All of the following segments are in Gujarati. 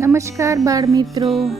નમસ્કાર બાળ મિત્રો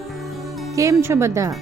કેમ છો બધા?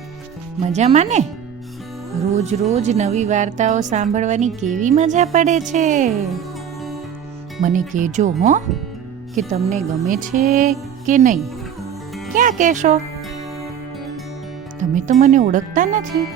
મજામાં ને? રોજ રોજ નવી વાર્તાઓ સાંભળવાની કેવી મજા પડે છે? મને કહેજો હો કે તમને ગમે છે કે નહીં? ક્યાં કહેશો? તમે તો મને ઓળખતા નથી.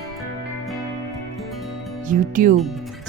યુટ્યુબ,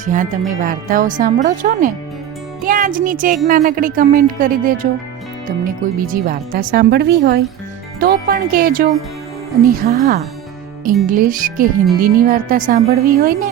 જ્યાં તમે વાર્તાઓ સાંભળો છો ને, ત્યાં જ નીચે એક નાનકડી કમેન્ટ કરી દેજો. તમને કોઈ બીજી વાર્તા સાંભળવી હોય, તો પણ કહેજો. અને હા, ઇંગ્લિશ કે હિન્દીની વાર્તા સાંભળવી હોય ને,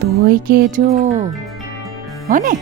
તોય કહેજો. હો ને?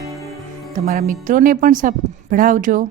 તમારા મિત્રોને પણ સંભળાવજો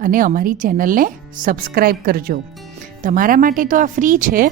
અને અમારી ચેનલને સબસ્ક્રાઈબ કરજો. તમારા માટે તો આ ફ્રી છે,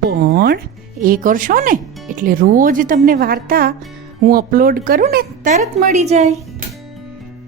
પણ એ કરશો ને, એટલે રોજ તમને વાર્તા હું અપલોડ કરું ને, તરત મળી જાય.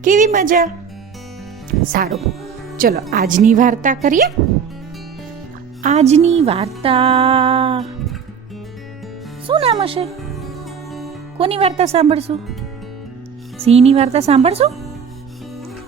કેવી મજા? સારું. ચલો, આજની વાર્તા કરીએ? આજની વાર્તા. શું નામ હશે? કોની વાર્તા સાંભળશું? સિંહની વાર્તા સાંભળશું?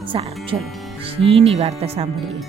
સારું, ચલો, સિંહની વાર્તા સાંભળીએ.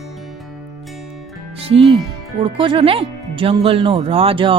સિંહ, ઓળખો છો ને? જંગલનો રાજા.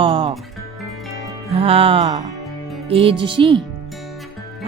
હા, એ જ સિંહ.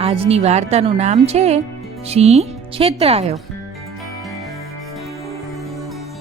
આજની વાર્તાનું નામ છે સિંહ છેતરાયો.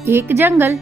એક જંગલ.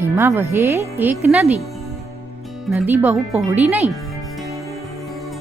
એમાં વહે એક નદી. નદી બહુ પહોળી નહીં.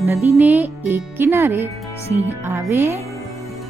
નદીને એક કિનારે સિંહ આવે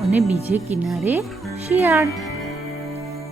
અને બીજે કિનારે શિયાળ.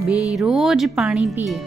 બે રોજ પાણી પીએ.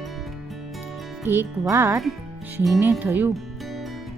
એક વાર સિંહને થયું,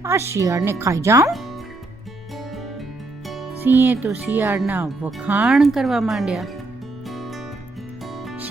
આ શિયાળને ખાઈ જાઉં? સિંહે તો શિયાળના વખાણ કરવા માંડ્યા.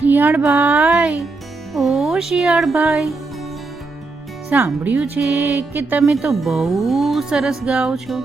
શિયાળભાઈ ઓ શિયાળભાઈ સાંભળ્યું છે કે તમે તો બહુ સરસ ગાઓ છો.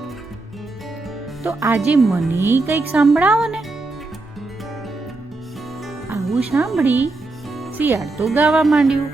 તો આજે મને કંઈક સાંભળાવો ને? આવું સાંભળી શિયાળ તો ગાવા માંડ્યું.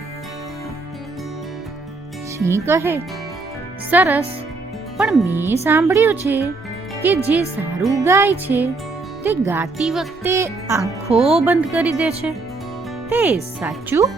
સિંહ કહે? સરસ, પણ મેં સાંભળ્યું છે કે જે સારું ગાય છે તે ગાતી વખતે આંખો બંધ કરી દે છે. તે સાચું?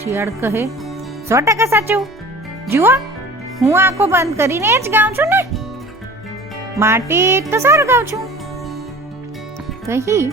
શિયાળ કહે, સો ટકા સાચું. જુઓ, હું આંખો બંધ કરીને જ ગાઉં છું ને. માટે તો સારું ગાઉં છું. કહી,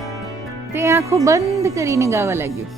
તે આંખો બંધ કરીને ગાવા લાગ્યો.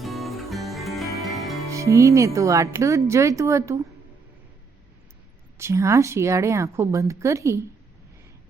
સિંહને તો આટલું જ જોઈતું હતું. જ્યાં શિયાળે આંખો બંધ કરી,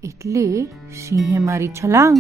એટલે સિંહે મારી છલાંગ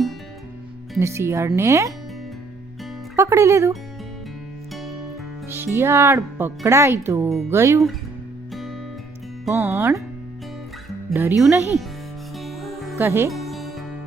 ને શિયાળને પકડી લીધું? શિયાળ પકડાય તો ગયું, પણ ડર્યું નહીં. કહે,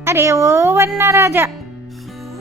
અરે ઓ વનના રાજા,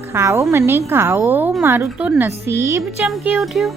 ખાઓ મને, ખાઓ, મારું તો નસીબ ચમકી ઉઠ્યું.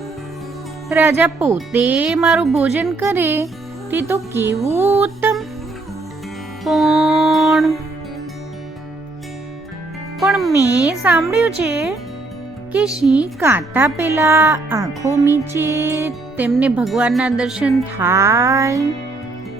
રાજા પોતે મારું ભોજન કરે, તે તો કેવું ઉત્તમ. પણ પણ મેં સાંભળ્યું છે કે સિંહ કાંટા પેલા, આંખો મીચે, તેમને ભગવાનના દર્શન થાય,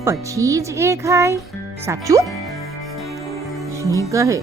પછી જ એ ખાય. સાચું? સિંહ કહે?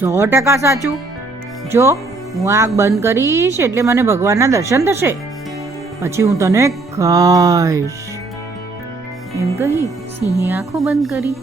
સો ટકા સાચું. જો, હું આંખ બંધ કરીશ એટલે મને ભગવાનના દર્શન થશે. પછી હું તને ખાઈશ. એમ કહી સિંહે આંખો બંધ કરી.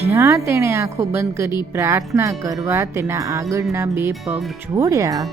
જ્યાં તેણે આંખો બંધ કરી પ્રાર્થના કરવા તેના આગળના બે પગ જોડ્યા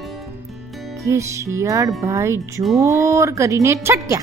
કે શિયાળભાઈ જોર કરીને છટક્યા.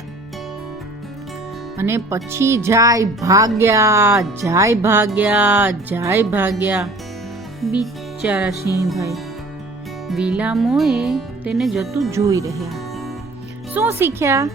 અને પછી જાય ભાગ્યા જાય ભાગ્યા જાય ભાગ્યા. બિચારા સિંહભાઈ. વિલામોએ તેને જતું જોઈ રહ્યા. શું શીખ્યા?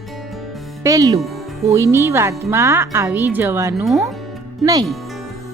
પહેલું કોઈની વાતમાં આવી જવાનું નહીં.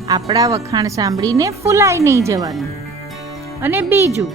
આપણા વખાણ સાંભળીને ફૂલાઈ નહીં જવાનું. અને બીજું,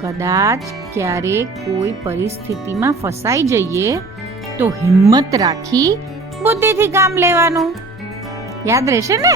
કદાચ ક્યારેક કોઈ પરિસ્થિતિમાં ફસાઈ જઈએ તો હિંમત રાખી બુદ્ધિથી કામ લેવાનું. યાદ રહેશે ને?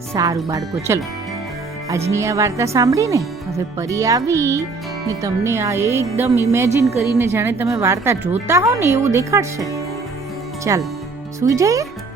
સારું બાળકો, ચલો. આજની આ વાર્તા સાંભળીને હવે પરી આવી ને તમને આ એકદમ ઇમેજિન કરીને જાણે તમે વાર્તા જોતા હો ને એવું દેખાડશે. ચાલો, સુઈ જઈએ?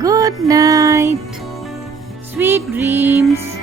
Good night. Sweet dreams.